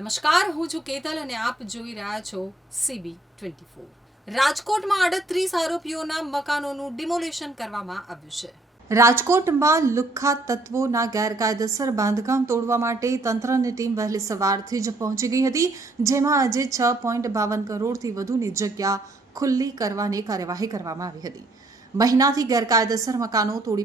નમસ્કાર, હું છું કેતલ અને આપ જોઈ રહ્યા છો સીબી ટ્વેન્ટી ફોર રાજકોટમાં અડત્રીસ આરોપીઓના મકાનોનું ડિમોલિશન કરવામાં આવ્યું છે. રાજકોટમાં લુખ્ખા તત્વોના ગેરકાયદેસર બાંધકામ તોડવા માટે તંત્રની ટીમ વહેલી સવારથી જ પહોંચી ગઈ હતી, જેમાં આજે છ પોઈન્ટ બાવન કરોડથી વધુની જગ્યા ખુલ્લી કરવાની કાર્યવાહી કરવામાં આવી હતી. મહિનાથી ગેરકાયદેસર મકાનો તોડી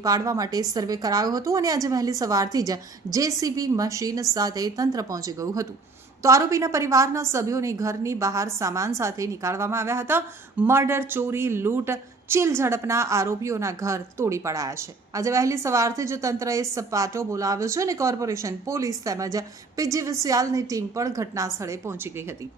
પાડવા માટે સર્વે કરાયો હતો અને આજે વહેલી સવારથી જ જેસીબી મશીન સાથે તંત્ર પહોંચી ગયું હતું. તો આરોપીના પરિવારના સભ્યોને ઘરની બહાર સામાન સાથે નીકાળવામાં આવ્યા હતા. મર્ડર, ચોરી, લૂંટ, ચીલ ઝડપના આરોપીઓના ઘર તોડી પડાયા છે. આજે વહેલી સવારથી જ તંત્રએ સપાટો બોલાવ્યો છે અને કોર્પોરેશન, પોલીસ તેમજ પીજીવીસીએલની ટીમ પણ ઘટના સ્થળે પહોંચી ગઈ હતી.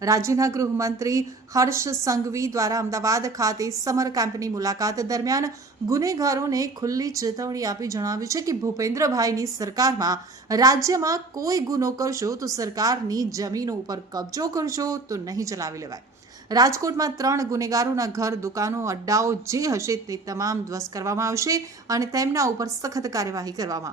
રાજ્યના ગૃહમંત્રી હર્ષ સંઘવી દ્વારા અમદાવાદ ખાતે સમર કેમ્પની મુલાકાત દરમિયાન ગુનેગારોને ખુલ્લી ચેતવણી આપી જણાવ્યું છે કે ભૂપેન્દ્રભાઈની સરકારમાં રાજ્યમાં કોઈ ગુનો કરશો તો સરકારની જમીનો ઉપર કબજો કરશો તો નહીં ચલાવી લેવાય. રાજકોટમાં ત્રણ ગુનેગારોના ઘર, દુકાનો, અડ્ડાઓ જે હશે તે તમામ ધ્વસ્ત કરવામાં આવશે અને તેમના ઉપર સખત કાર્યવાહી કરવામાં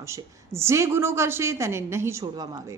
આવશે. જે ગુનો કરશે તેને નહીં છોડવામાં આવે.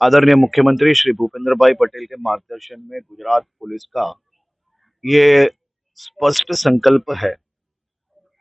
आदरणीय मुख्यमंत्री श्री भूपेंद्र भाई पटेल के मार्गदर्शन में गुजरात पुलिस का ये स्पष्ट संकल्प है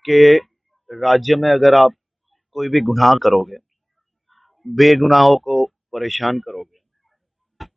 कि राज्य में अगर आप कोई भी गुनाह करोगे, बेगुनाहों को परेशान करोगे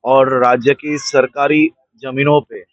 और राज्य की सरकारी जमीनों पे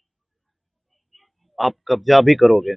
आप कब्जा भी करोगे,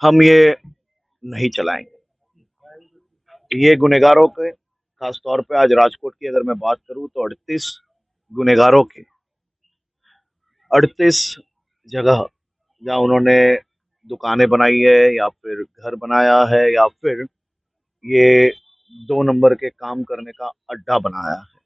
हम ये नहीं चलाएँगे। ये गुनेगारों के खास तौर पे आज राजकोट की अगर मैं बात करूँ तो 38 गुनेगारों के 38 जगह जहाँ उन्होंने दुकानें बनाई है या फिर घर बनाया है या फिर ये दो नंबर के काम करने का अड्डा बनाया है।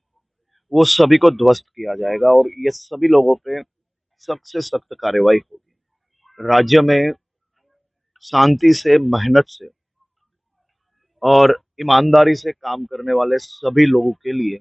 वो सभी को ध्वस्त किया जाएगा और ये सभी लोगों पे सख्त से सख्त कार्रवाई होगी। राज्य में शांति से, मेहनत से और ईमानदारी से काम करने वाले सभी लोगों के लिए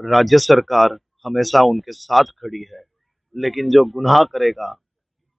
राज्य सरकार हमेशा उनके साथ खड़ी है, लेकिन जो गुनाह करेगा,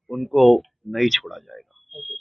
उनको नहीं छोड़ा जाएगा।